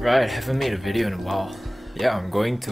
Right, haven't made a video in a while. Yeah, I'm going to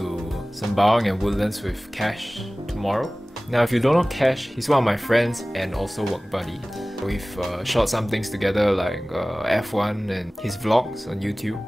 Sembawang and Woodlands with Cash tomorrow. Now, if you don't know Cash, he's one of my friends and also work buddy. We've uh, shot some things together like uh, F1 and his vlogs on YouTube.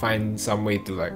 Find some way to like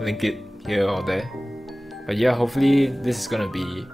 link it here or there. But yeah, hopefully this is gonna be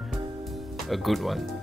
a good one.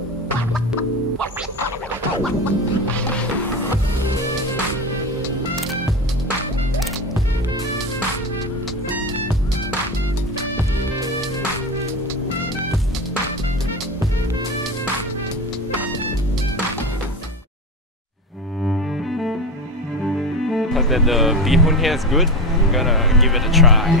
Because that the bihun here is good, I'm gonna give it a try.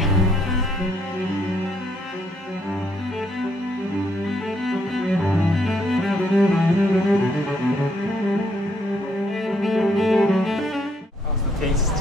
How's the taste?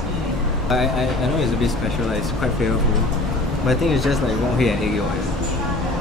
I, I, I know it's a bit special, like it's quite flavorful. But I think it's just like wok hei and egg yolk.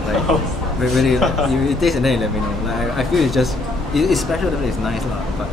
Like, Oh. when, when you, you, you taste and then you let me know. Like, I, I feel it's just, it, it's special, definitely it's nice lah, but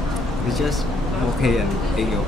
it's just wok hei and egg yolk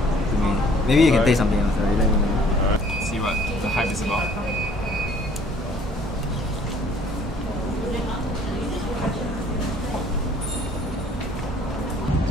Maybe you can Alright. taste something else, let me know. Alright, see what the hype is about.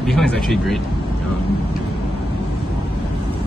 Bihun is actually great. Um,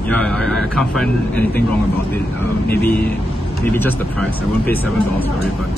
yeah, I, I can't find anything wrong about it. Um, maybe maybe just the price. I won't pay seven dollars for it, but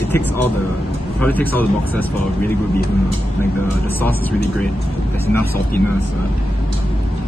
it takes all the probably takes all the boxes for a really good bihun. Like the the sauce is really great. There's enough saltiness. Uh,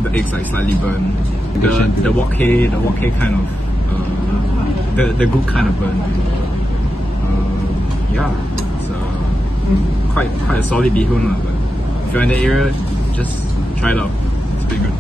the eggs like slightly burnt. The the wok hei, the wok hei kind of uh, the the good kind of burn. Uh, yeah, it's uh, quite quite a solid bihun, uh, but if you're in the area, just try it out. It's pretty good.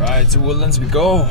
Right, to Woodlands we go.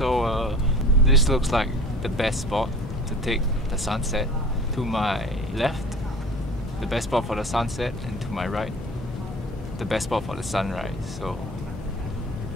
So uh, this looks like the best spot to take the sunset. To my left, the best spot for the sunset, and to my right, the best spot for the sunrise. So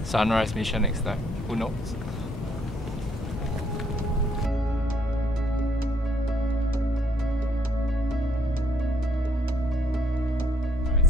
sunrise mission next time. Who knows?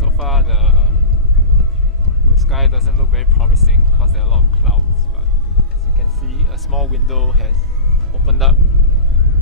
So far the sky doesn't look very promising because there are a lot of clouds. Can see, a small window has opened up.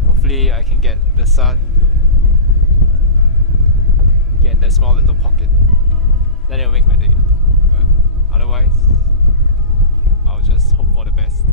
Hopefully, I can get the sun to get that small little pocket. Then it'll make my day. But otherwise, I'll just hope for the best.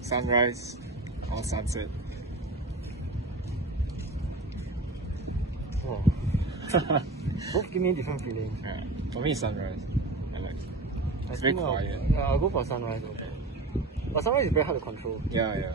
Sunrise or sunset. Oh. Both give me different feelings. Yeah. For me, sunrise. I like. I It's very think I'll- quiet. yeah, I'll go for sunrise also. But sunrise is very hard to control. Yeah, yeah.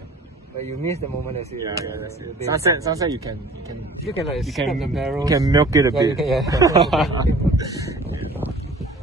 Like you miss the moment as you. Yeah, yeah, that's it. Sunset, sunset, you can, you can, You can like you can, the barrels. you can milk it a yeah, bit. can, yeah.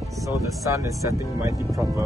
So the sun is setting mighty proper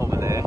over there.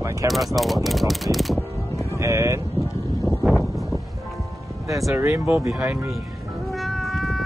My camera's not working properly, and there's a rainbow behind me.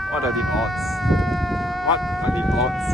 What are the odds? What are the odds?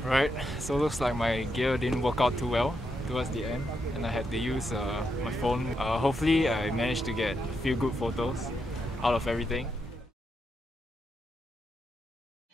Right, so looks like my gear didn't work out too well towards the end and I had to use uh, my phone. Uh, hopefully I managed to get a few good photos out of everything.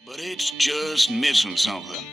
But it's just missing something.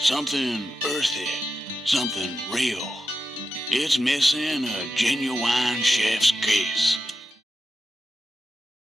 Something earthy. Something real. It's missing a genuine chef's kiss.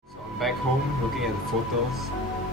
So I'm back home looking at the photos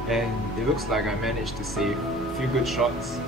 and it looks like I managed to save a few good shots.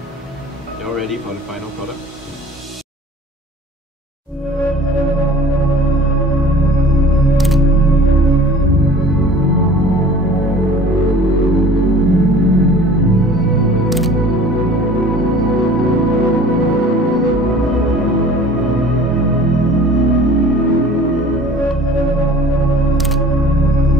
You're ready for the final product?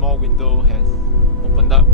Small window has opened up.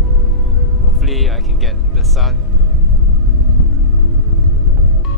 Hopefully, I can get the sun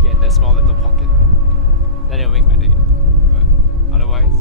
get that small little pocket. Then it'll make my day. But otherwise,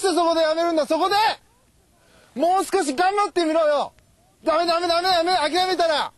してそこでやめるんだそこで。もう少し頑張ってみろよ。ダメダメダメダメ。諦めたら。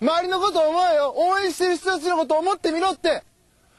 周りのこと思えよ。応援してる人たちのこと思ってみろって。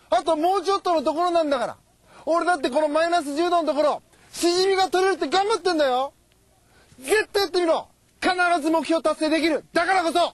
あともうちょっとのところなんだから。俺だってこのマイナス10度のところしじみが取れるって頑張ってんだよ。絶対やってみろ。必ず目標達成できる。だからこそ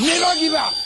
ネバギブアップ